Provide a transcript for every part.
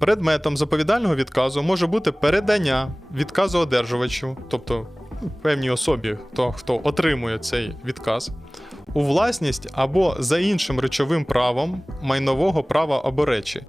Предметом заповідального відказу може бути передання відказу одержувачу, тобто певній особі, то, хто отримує цей відказ, у власність або за іншим речовим правом майнового права або речі.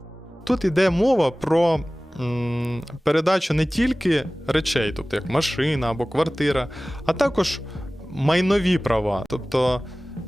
Тут йде мова про м, передачу не тільки речей, тобто як машина або квартира, а також майнові права. Тобто,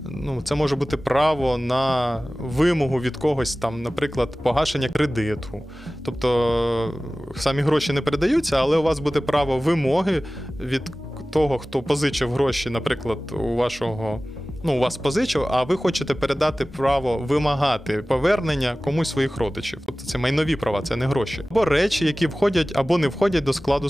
ну, це може бути право на вимогу від когось, там, наприклад, погашення кредиту. Тобто самі гроші не передаються, але у вас буде право вимоги від того, хто позичив гроші, наприклад, у вашого. Ну, у вас позичив, а ви хочете передати право вимагати повернення комусь своїх родичів. Тобто це майнові права, це не гроші. Або речі, які входять або не входять до складу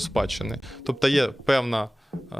спадщини. Тобто є певна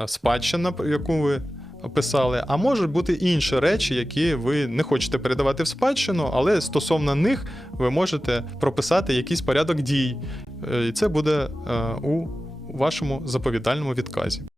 е, спадщина, яку ви описали, а можуть бути інші речі, які ви не хочете передавати в спадщину, але стосовно них ви можете прописати якийсь порядок дій. Е, І це буде е, у вашому заповідальному відказі.